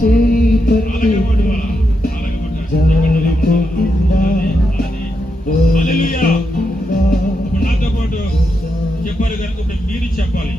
చేయి పట్టి నాతో పాటు చెప్పారు కనుక ఇప్పుడు మీరు చెప్పాలి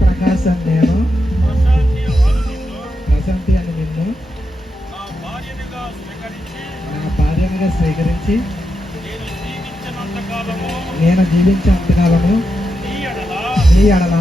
ప్రకాశం నేను, ప్రశాంతి అను నిన్ను, నా భార్యనిగా స్వీకరించి నేను జీవించేంతకాలము నీ ఎడల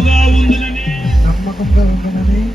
నమ్మకముగా ఉందినని నమ్మకంగా ఉండునని.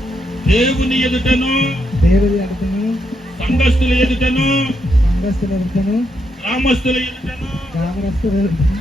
దేవుని ఎదుటను. దేవుడి ఎదుటను. సంఘస్థుల ఎదుటను. సంఘస్థుల ఎదుటను. గ్రామస్తుల ఎదుటను. గ్రామస్తుల ఎదుటను.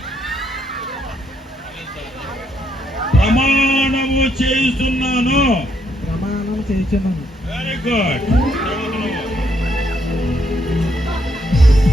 ప్రమాణము చేస్తున్నాను ప్రమాణం చేయుచున్నాను. వెరీ గుడ్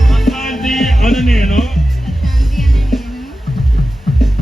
ప్రశాంతి అను నేను.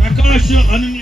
ప్రకాష్ అను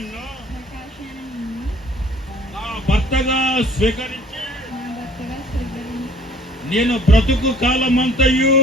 భర్తగా స్వీకరించి నేను బ్రతుకు కాలమంతయు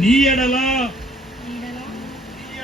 నీ ఎడల నీ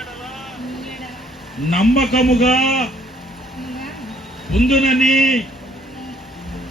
ఎడల నమ్మకముగా ఉందునని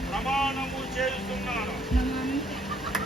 ప్రమాణము చేస్తున్నాను.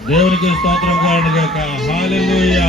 దేవునికి స్తోత్రం కారణగాక హాలెలూయా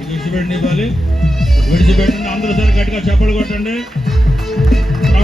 ఇది విడిచిపెట్టండి ఇవ్వాలి విడిచిపెట్టండి అందరూ సరే గట్టిగా చెప్పలు కొట్టండి.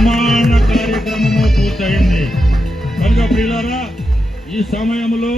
ప్రమాణ కార్యక్రమము పూర్తయింది. కనుక ప్రియులారా ఈ సమయంలో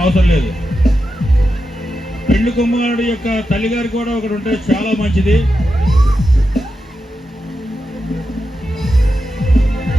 అవసరం లేదు. పెళ్ళి కుమారుడు యొక్క తల్లిగారు కూడా ఒకటి ఉంటే చాలా మంచిది.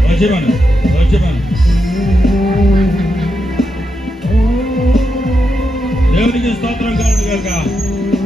వచ్చేమను వచ్చేమను దేవునికి స్తోత్రం కాదు కాక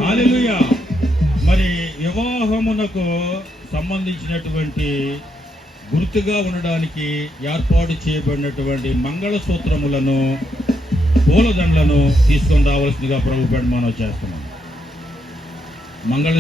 హాలెలూయా వివాహమునకు సంబంధించినటువంటి గుర్తుగా ఉండడానికి ఏర్పాటు చేయబడినటువంటి మంగళసూత్రములను పూలదండలను తీసుకొని రావాల్సిందిగా ప్రభు మనం చేస్తున్నాం. మంగళ